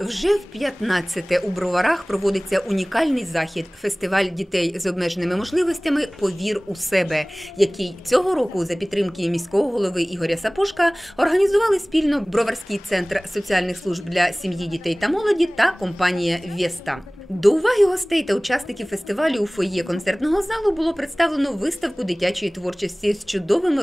Вже в 15-те у броварах проводиться унікальний захід фестиваль дітей з обмеженими можливостями Повір у себе, який цього року за підтримки міського голови Ігоря Сапошка організували спільно Броварський центр соціальних служб для сім'ї, дітей та молоді та компанія Веста. До уваги гостей та учасників фестивалю у фоє концертного залу було представлено виставку дитячої творчості з чудовими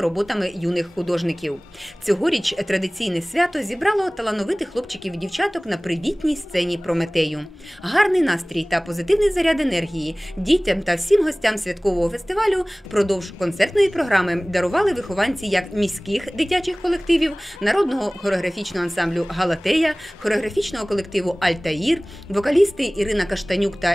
роботами юних художників. Цьогоріч традиційне свято зібрало талановитих хлопчиків і дівчаток на привітній сцені Прометею. Гарний настрій та позитивний заряд енергії дітям та всім гостям святкового фестивалю впродовж концертної програми дарували вихованці як міських дитячих колективів, народного хореографічного ансамблю Галатея, хореографічного колективу Альтаїр, вокалісти Ірина Каштанюк та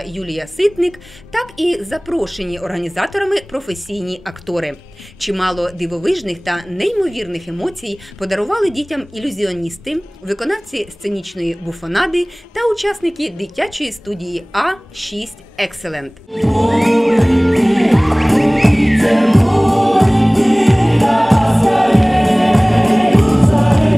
Юлія Ситник, так і запрошені організаторами професійні актори. Чимало дивовижних та неймовірних емоцій подарували дітям ілюзіоністи, виконавці сценічної буфонади та учасники дитячої студії А 6 Екселент.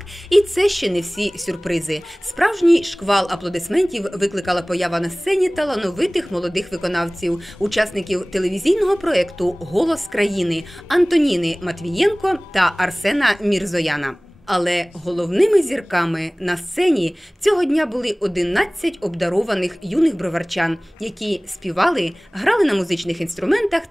Однак і це ще не всі сюрпризи. Справжній шквал аплодисментів викликала поява на сцені талановитих молодих виконавців, учасників телевізійного проекту Голос країни Антоніни Матвієнко та Арсена Мірзояна. Але головними зірками на сцені цього дня були 11 обдарованих юних броварчан, які співали, грали на музичних інструментах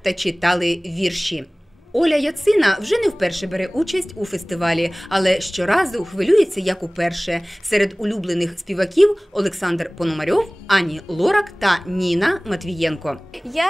та читали вірші. Оля Яцина вже не вперше бере участь у фестивалі, але щоразу хвилюється як уперше. Серед улюблених співаків Олександр Пономарьов, Ані Лорак та Ніна Матвієнко. Я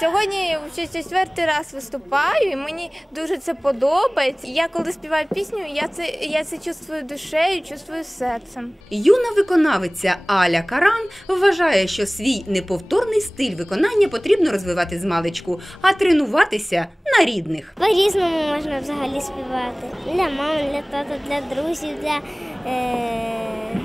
сьогодні вже четвертий раз виступаю, і мені дуже це подобається. Я коли співаю пісню, я це я це чувствую душею, чувствую серцем. Юна виконавиця Аля Каран вважає, що свій неповторний стиль виконання потрібно розвивати з маличку, а тренуватися на рідних. По-різному можна взагалі співати. Для мами, для тата, для друзів, для, е...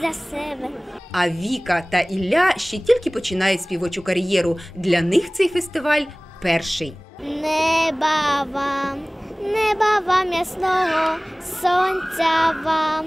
для себе. А Віка та Ілля ще тільки починають співочу кар'єру. Для них цей фестиваль перший. Неба вам, неба вам ясного, сонця вам,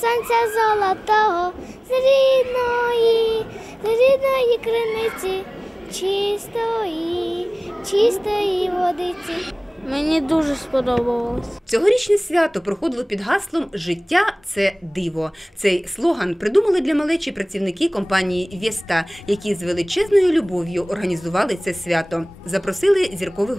сонця золотого, з рідної, з рідної криниці, чистої, чистої водиці. Мені дуже сподобалось. Цьогорічне свято проходило під гаслом Життя це диво. Цей слоган придумали для малечі працівники компанії Вєста, які з величезною любов'ю організували це свято. Запросили зіркових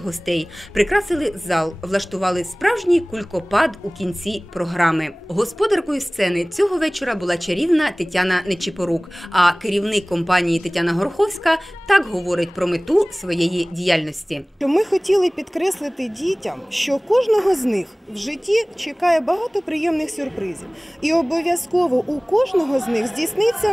гостей, прикрасили зал, влаштували справжній кулькопад у кінці програми. Господаркою сцени цього вечора була чарівна Тетяна Нечіпорук. А керівник компанії Тетяна Горховська так говорить про мету своєї діяльності. Ми хотіли підкреслити дітям, що кожного з них в житті чекає багато приємних сюрпризів, і обов'язково у кожного з них здійсниться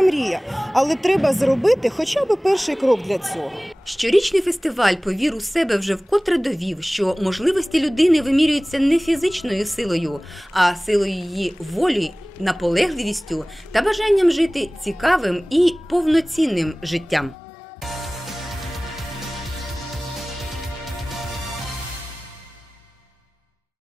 мрія, але треба зробити хоча б перший крок для цього. Щорічний фестиваль «Повір у себе вже вкотре довів, що можливості людини вимірюються не фізичною силою, а силою її волі, наполегливістю та бажанням жити цікавим і повноцінним життям.